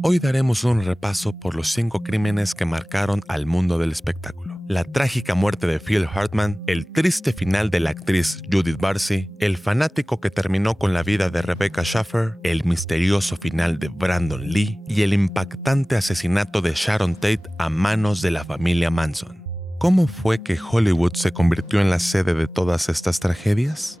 Hoy daremos un repaso por los cinco crímenes que marcaron al mundo del espectáculo. La trágica muerte de Phil Hartman, el triste final de la actriz Judith Barcy, el fanático que terminó con la vida de Rebecca Schaffer, el misterioso final de Brandon Lee y el impactante asesinato de Sharon Tate a manos de la familia Manson. ¿Cómo fue que Hollywood se convirtió en la sede de todas estas tragedias?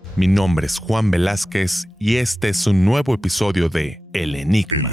Mi nombre es Juan Velázquez y este es un nuevo episodio de El Enigma.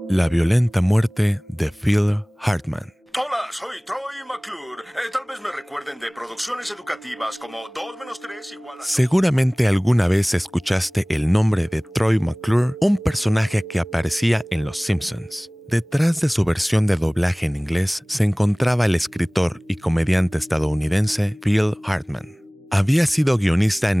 La violenta muerte de Phil Hartman. Hola, soy Troy McClure. Eh, tal vez me recuerden de producciones educativas como 2 menos 3 igual a... Seguramente alguna vez escuchaste el nombre de Troy McClure, un personaje que aparecía en Los Simpsons. Detrás de su versión de doblaje en inglés se encontraba el escritor y comediante estadounidense Phil Hartman. Había sido guionista en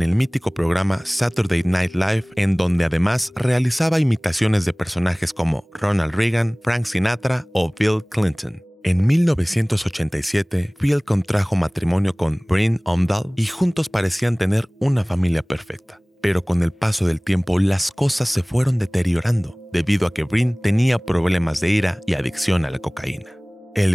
el mítico programa Saturday Night Live, en donde además realizaba imitaciones de personajes como Ronald Reagan, Frank Sinatra o Bill Clinton. En 1987, Phil contrajo matrimonio con Bryn Omdahl y juntos parecían tener una familia perfecta. Pero con el paso del tiempo las cosas se fueron deteriorando, debido a que Bryn tenía problemas de ira y adicción a la cocaína. El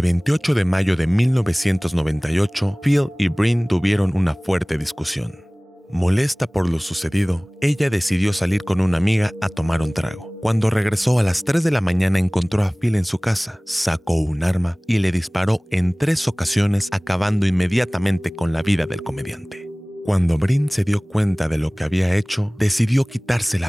28 de mayo de 1998, Phil y Bryn tuvieron una fuerte discusión. Molesta por lo sucedido, ella decidió salir con una amiga a tomar un trago. Cuando regresó a las 3 de la mañana encontró a Phil en su casa, sacó un arma y le disparó en tres ocasiones acabando inmediatamente con la vida del comediante. Cuando Bryn se dio cuenta de lo que había hecho, decidió quitarse la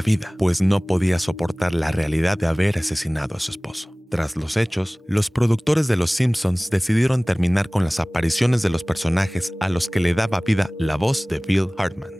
vida, pues no podía soportar la realidad de haber asesinado a su esposo. Tras los hechos, los productores de Los Simpsons decidieron terminar con las apariciones de los personajes a los que le daba vida la voz de Bill Hartman.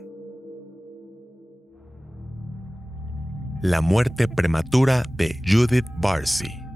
La muerte prematura de Judith Barcy.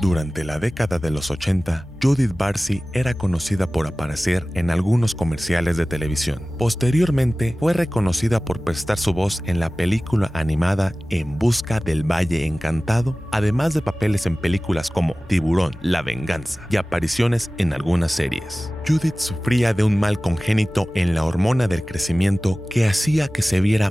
Durante la década de los 80, Judith Barcy era conocida por aparecer en algunos comerciales de televisión. Posteriormente, fue reconocida por prestar su voz en la película animada En Busca del Valle Encantado, además de papeles en películas como Tiburón, La Venganza y apariciones en algunas series. Judith sufría de un mal congénito en la hormona del crecimiento que hacía que se viera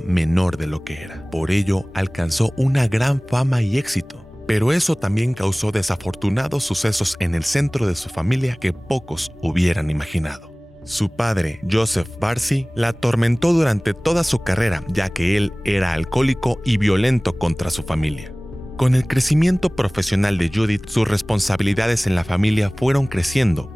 menor de lo que era. Por ello, alcanzó una gran fama y éxito pero eso también causó desafortunados sucesos en el centro de su familia que pocos hubieran imaginado. Su padre, Joseph Barcy, la atormentó durante toda su carrera, ya que él era alcohólico y violento contra su familia. Con el crecimiento profesional de Judith, sus responsabilidades en la familia fueron creciendo,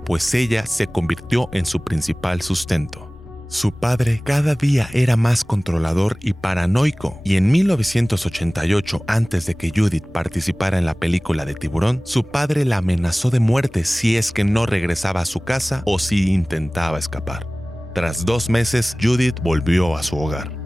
pues ella se convirtió en su principal sustento. Su padre cada día era más controlador y paranoico, y en 1988, antes de que Judith participara en la película de Tiburón, su padre la amenazó de muerte si es que no regresaba a su casa o si intentaba escapar. Tras dos meses, Judith volvió a su hogar.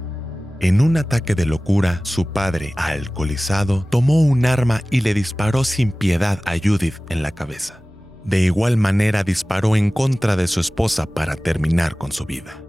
En un ataque de locura, su padre, alcoholizado, tomó un arma y le disparó sin piedad a Judith en la cabeza. De igual manera disparó en contra de su esposa para terminar con su vida.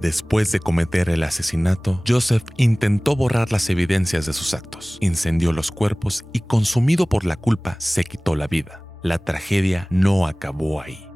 Después de cometer el asesinato, Joseph intentó borrar las evidencias de sus actos, incendió los cuerpos y consumido por la culpa se quitó la vida. La tragedia no acabó ahí.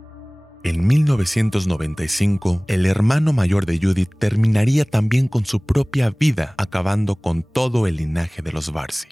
En 1995, el hermano mayor de Judith terminaría también con su propia vida, acabando con todo el linaje de los Barcy.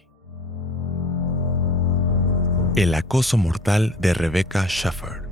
El acoso mortal de Rebecca Schaffer.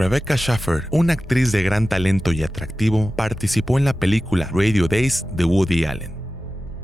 Rebecca Schaffer, una actriz de gran talento y atractivo, participó en la película Radio Days de Woody Allen.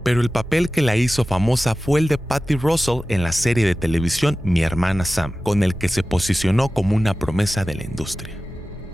Pero el papel que la hizo famosa fue el de Patty Russell en la serie de televisión Mi hermana Sam, con el que se posicionó como una promesa de la industria.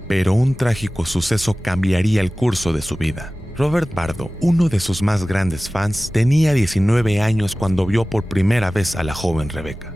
Pero un trágico suceso cambiaría el curso de su vida. Robert Bardo, uno de sus más grandes fans, tenía 19 años cuando vio por primera vez a la joven Rebecca.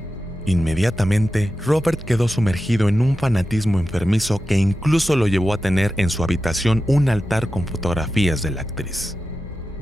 Inmediatamente, Robert quedó sumergido en un fanatismo enfermizo que incluso lo llevó a tener en su habitación un altar con fotografías de la actriz.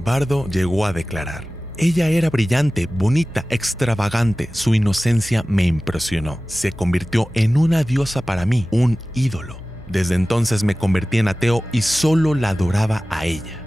Bardo llegó a declarar, ella era brillante, bonita, extravagante, su inocencia me impresionó, se convirtió en una diosa para mí, un ídolo. Desde entonces me convertí en ateo y solo la adoraba a ella.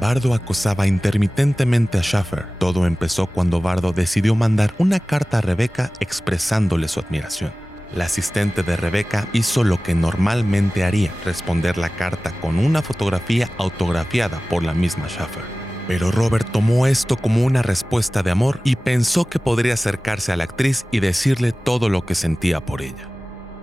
Bardo acosaba intermitentemente a Schaffer. Todo empezó cuando Bardo decidió mandar una carta a Rebecca expresándole su admiración. La asistente de Rebeca hizo lo que normalmente haría, responder la carta con una fotografía autografiada por la misma Schaffer. Pero Robert tomó esto como una respuesta de amor y pensó que podría acercarse a la actriz y decirle todo lo que sentía por ella.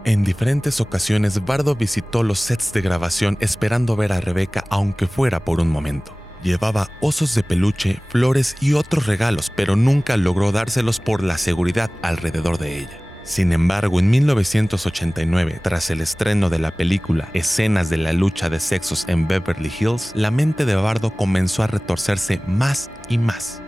En diferentes ocasiones, Bardo visitó los sets de grabación esperando ver a Rebeca aunque fuera por un momento. Llevaba osos de peluche, flores y otros regalos, pero nunca logró dárselos por la seguridad alrededor de ella. Sin embargo, en 1989, tras el estreno de la película Escenas de la lucha de sexos en Beverly Hills, la mente de Bardo comenzó a retorcerse más y más,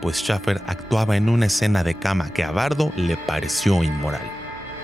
pues Schaffer actuaba en una escena de cama que a Bardo le pareció inmoral.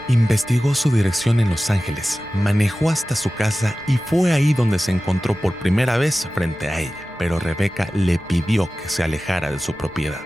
Investigó su dirección en Los Ángeles, manejó hasta su casa y fue ahí donde se encontró por primera vez frente a ella pero Rebeca le pidió que se alejara de su propiedad.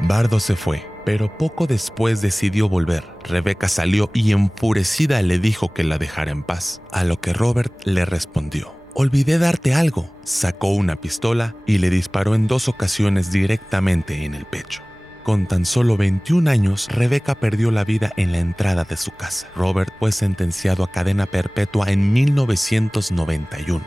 Bardo se fue, pero poco después decidió volver. Rebeca salió y enfurecida le dijo que la dejara en paz, a lo que Robert le respondió. Olvidé darte algo. Sacó una pistola y le disparó en dos ocasiones directamente en el pecho. Con tan solo 21 años, Rebecca perdió la vida en la entrada de su casa. Robert fue sentenciado a cadena perpetua en 1991,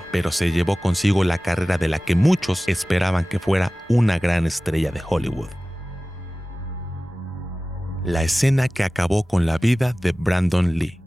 pero se llevó consigo la carrera de la que muchos esperaban que fuera una gran estrella de Hollywood. La escena que acabó con la vida de Brandon Lee.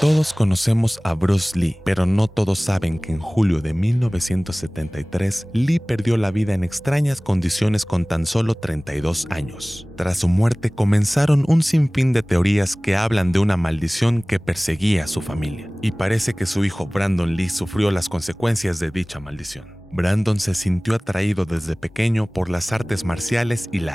Todos conocemos a Bruce Lee, pero no todos saben que en julio de 1973 Lee perdió la vida en extrañas condiciones con tan solo 32 años. Tras su muerte comenzaron un sinfín de teorías que hablan de una maldición que perseguía a su familia, y parece que su hijo Brandon Lee sufrió las consecuencias de dicha maldición. Brandon se sintió atraído desde pequeño por las artes marciales y la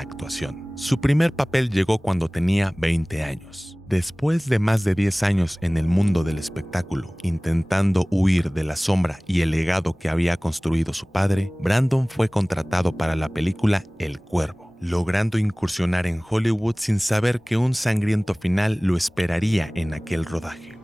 actuación. Su primer papel llegó cuando tenía 20 años. Después de más de 10 años en el mundo del espectáculo, intentando huir de la sombra y el legado que había construido su padre, Brandon fue contratado para la película El Cuervo, logrando incursionar en Hollywood sin saber que un sangriento final lo esperaría en aquel rodaje.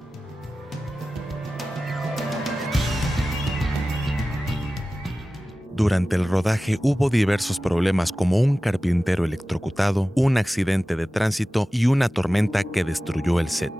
Durante el rodaje hubo diversos problemas como un carpintero electrocutado, un accidente de tránsito y una tormenta que destruyó el set.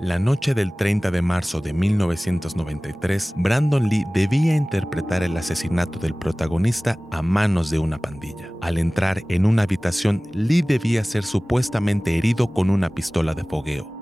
La noche del 30 de marzo de 1993, Brandon Lee debía interpretar el asesinato del protagonista a manos de una pandilla. Al entrar en una habitación, Lee debía ser supuestamente herido con una pistola de fogueo.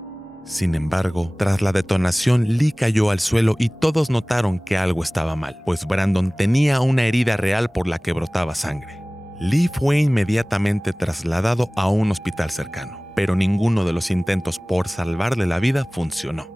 Sin embargo, tras la detonación, Lee cayó al suelo y todos notaron que algo estaba mal, pues Brandon tenía una herida real por la que brotaba sangre. Lee fue inmediatamente trasladado a un hospital cercano, pero ninguno de los intentos por salvarle la vida funcionó.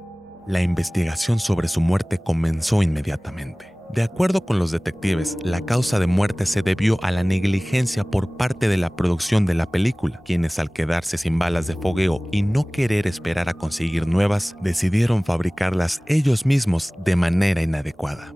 La investigación sobre su muerte comenzó inmediatamente. De acuerdo con los detectives, la causa de muerte se debió a la negligencia por parte de la producción de la película, quienes al quedarse sin balas de fogueo y no querer esperar a conseguir nuevas, decidieron fabricarlas ellos mismos de manera inadecuada.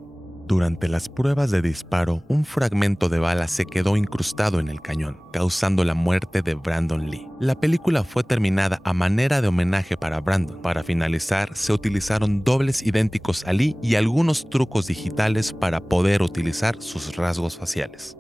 Durante las pruebas de disparo, un fragmento de bala se quedó incrustado en el cañón, causando la muerte de Brandon Lee. La película fue terminada a manera de homenaje para Brandon. Para finalizar, se utilizaron dobles idénticos a Lee y algunos trucos digitales para poder utilizar sus rasgos faciales.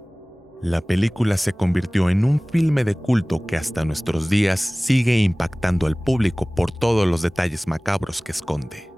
La película se convirtió en un filme de culto que hasta nuestros días sigue impactando al público por todos los detalles macabros que esconde.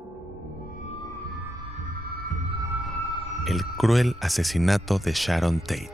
El cruel asesinato de Sharon Tate.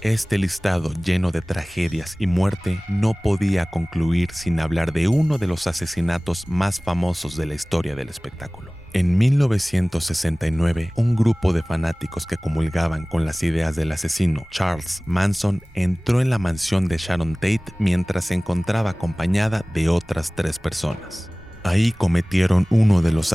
Este listado lleno de tragedias y muerte no podía concluir sin hablar de uno de los asesinatos más famosos de la historia del espectáculo. En 1969, un grupo de fanáticos que comulgaban con las ideas del asesino Charles Manson entró en la mansión de Sharon Tate mientras se encontraba acompañada de otras tres personas. Ahí cometieron uno de los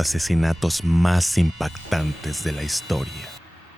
asesinatos más impactantes de la historia.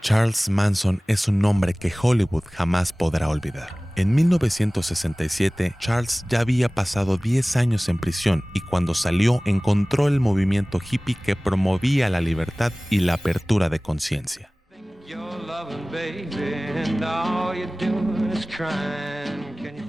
Charles Manson es un nombre que Hollywood jamás podrá olvidar. En 1967, Charles ya había pasado 10 años en prisión y cuando salió encontró el movimiento hippie que promovía la libertad y la apertura de conciencia.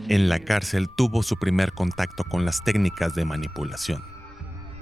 En la cárcel tuvo su primer contacto con las técnicas de manipulación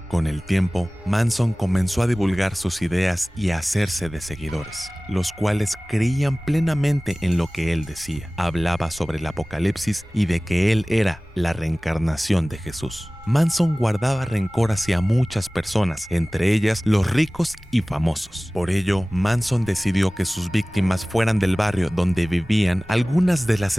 Con el tiempo, Manson comenzó a divulgar sus ideas y a hacerse de seguidores, los cuales creían plenamente en lo que él decía. Hablaba sobre el apocalipsis y de que él era la reencarnación de Jesús. Manson guardaba rencor hacia muchas personas, entre ellas los ricos y famosos. Por ello, Manson decidió que sus víctimas fueran del barrio donde vivían algunas de las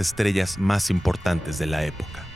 estrellas más importantes de la época.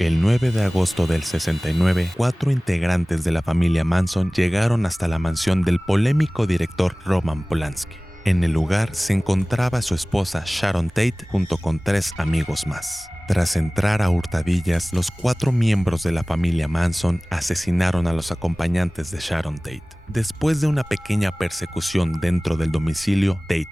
El 9 de agosto del 69, cuatro integrantes de la familia Manson llegaron hasta la mansión del polémico director Roman Polanski. En el lugar se encontraba su esposa Sharon Tate junto con tres amigos más. Tras entrar a hurtadillas, los cuatro miembros de la familia Manson asesinaron a los acompañantes de Sharon Tate. Después de una pequeña persecución dentro del domicilio, Tate,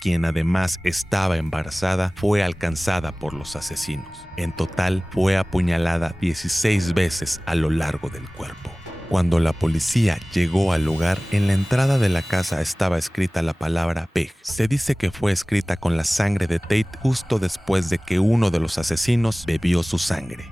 quien además estaba embarazada, fue alcanzada por los asesinos. En total, fue apuñalada 16 veces a lo largo del cuerpo. Cuando la policía llegó al lugar, en la entrada de la casa estaba escrita la palabra Peg. Se dice que fue escrita con la sangre de Tate justo después de que uno de los asesinos bebió su sangre.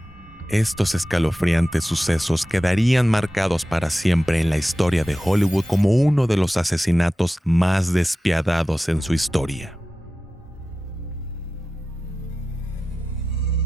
Estos escalofriantes sucesos quedarían marcados para siempre en la historia de Hollywood como uno de los asesinatos más despiadados en su historia.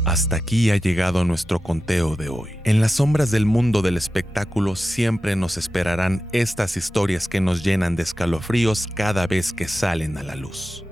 Hasta aquí ha llegado nuestro conteo de hoy. En las sombras del mundo del espectáculo siempre nos esperarán estas historias que nos llenan de escalofríos cada vez que salen a la luz.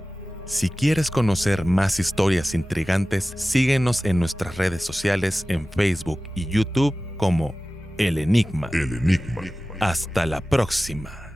Si quieres conocer más historias intrigantes, síguenos en nuestras redes sociales en Facebook y YouTube como El Enigma. El enigma. Hasta la próxima.